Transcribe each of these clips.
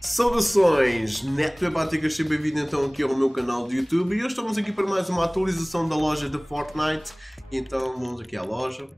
Saudações, netwebáticas, seja bem-vindo então aqui ao meu canal de YouTube e hoje estamos aqui para mais uma atualização da loja de Fortnite. Então vamos aqui à loja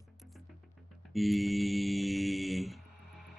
e...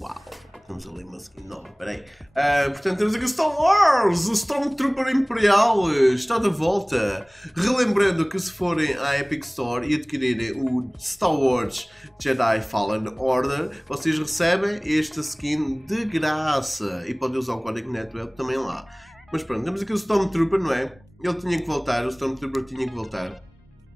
Uau, temos ali uma skin nova, peraí. Uh, Portanto temos aqui Star Wars, o Stormtrooper Imperial está de volta. Relembrando que se forem à Epic Store e adquirirem o Star Wars Jedi Fallen Order Vocês recebem esta skin de graça. E podem usar o código NetWeb também lá. Mas pronto, temos aqui o Stormtrooper, não é? Ele tinha que voltar, o Stormtrooper tinha que voltar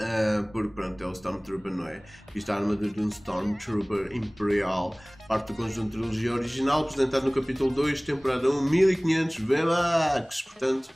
Uh, porque pronto, é o Stormtrooper, não é? Isto é a armadura de um Stormtrooper Imperial, parte do conjunto de trilogia original, apresentado no capítulo 2, temporada 1, 1500 V-Bucks. Portanto,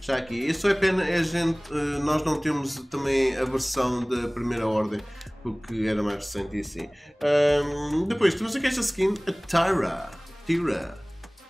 já aqui. Isso é pena, é gente, uh, nós não temos também a versão da primeira ordem, porque era mais recente e assim. Um, depois, temos aqui esta skin, a Tyra. Tyra.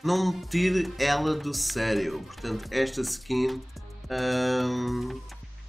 Não tire ela do sério. Portanto, esta skin. Um,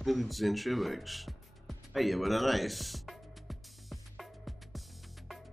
1200 V-Bucks. Aí é buena nice.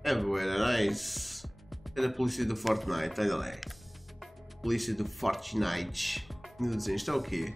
É buena nice. É da polícia do Fortnite, olha lá. Polícia do Fortnite. 1200, está o quê?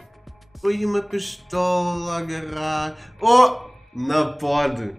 Foi uma pistola a agarrar. Oh! Não pode!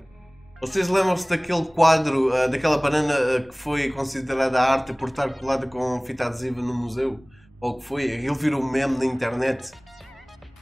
Vocês lembram-se daquele quadro, uh, daquela banana uh, que foi considerada arte por estar colada com fita adesiva no museu? Ou que foi? Ele virou meme na internet.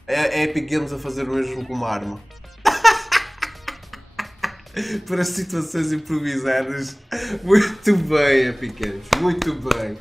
É, é Epic Games a fazer o mesmo com uma arma. Para situações improvisadas. Muito bem, Epic Games. Muito bem.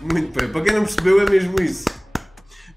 Muito bem. Para quem não percebeu, é mesmo isso.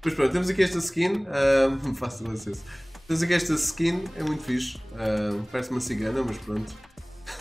Pois pronto, temos aqui esta skin. Uh, fácil acesso. Temos aqui esta skin, é muito fixe. Uh, parece uma cigana, mas pronto.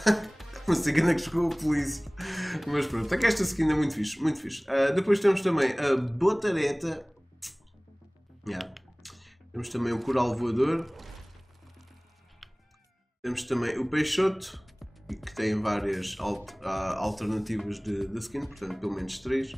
uma cigana que chegou a polícia. Mas pronto, aqui esta skin é muito fixe, muito fixe. Uh, depois temos também a botareta. Yeah. Temos também o coral voador. Temos também o peixoto, que tem várias uh, alternativas de, de skin, portanto pelo menos três.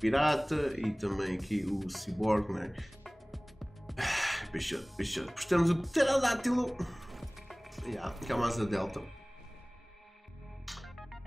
Pirata e também aqui o cyborg, né? Peixoto, peixoto. Temos o pterodátilo. Yeah, é uma asa delta.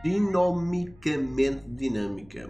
Dinamicamente dinâmica.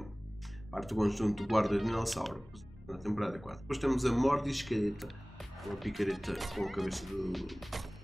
Parte do conjunto guarda-dinossauro. Na temporada 4. Depois temos a mordiscareta uma picareta com a cabeça do,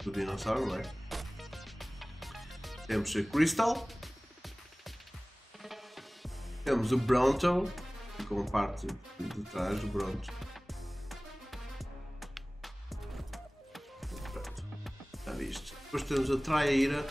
do dinossauro, não é? Temos a Crystal. Temos o Bronto, com a parte de trás do Bronto. Já viste. Depois temos a Traíra.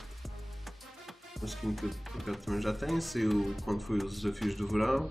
Uma skin que eu também já tenho, saiu quando foi os desafios do verão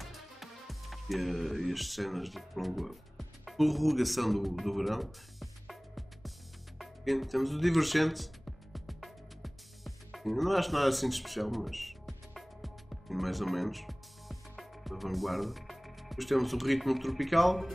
e, a, e as cenas de prorrogação do, do verão. Temos o Divergente. Não acho nada assim de especial, mas. Mais ou menos. Da vanguarda. Depois temos o Ritmo Tropical.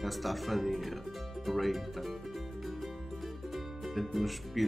Já está a Fanny Ray.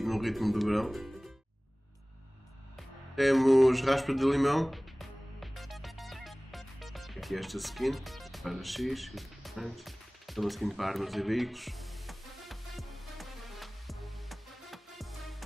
No, ritmo do verão. Temos Raspa de Limão. Aqui esta skin. Para X. Exatamente. Estamos aqui para armas e veículos.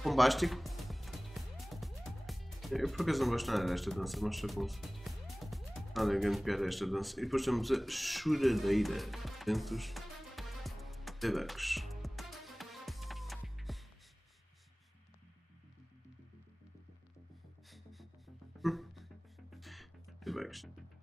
Bombástico. Eu por acaso não gosto nada desta dança, mas como Nada é grande piada esta dança. E depois temos a choradeira. Dentos. Deducks. Hum.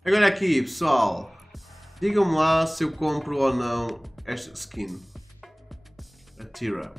Agora aqui, pessoal. Digam-me lá se eu compro ou não esta skin. A Tira.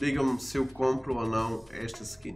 Digam-me se eu compro ou não esta skin.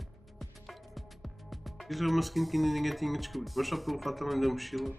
Isto é uma skin que ainda ninguém tinha descoberto, mas só pelo fato também da mochila.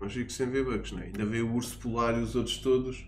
Mas fico sem ver bugs, não é? Ainda veio o urso polar e os outros todos.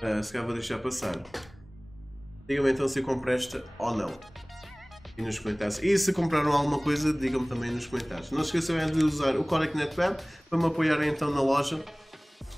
Uh, se calhar vou deixar passar. Digam-me então se eu compro esta ou não e nos comentários. E se compraram alguma coisa, digam-me também nos comentários. Não se esqueçam de usar o código NetWeb para me apoiarem então na loja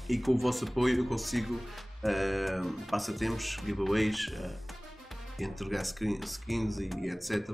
e com o vosso apoio eu consigo uh, passatempos, giveaways, uh, entregar skins e, e, etc.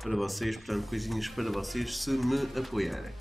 para vocês, portanto, coisinhas para vocês se me apoiarem.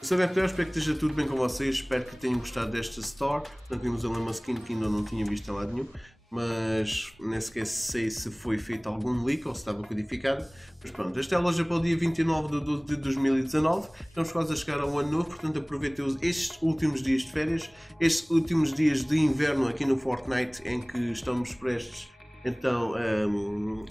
Eu sou Beto, espero que esteja tudo bem com vocês, espero que tenham gostado desta store. Portanto, temos ali uma skin que ainda não tinha visto em lado nenhum. Mas nem sequer sei se foi feito algum leak ou se estava codificado. Mas pronto, esta é a loja para o dia 29 de 12 de 2019. Estamos quase a chegar ao ano novo, portanto aproveitem estes últimos dias de férias, estes últimos dias de inverno aqui no Fortnite em que estamos prestes. Então, um,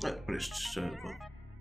ah, prestes, uh,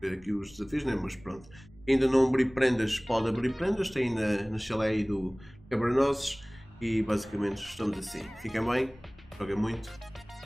ver aqui os desafios, né? mas pronto. Ainda não abri prendas, pode abrir prendas, tem na, na chalé aí do Cabranosos e basicamente estamos assim. Fiquem bem, joguem muito,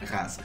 arrasem.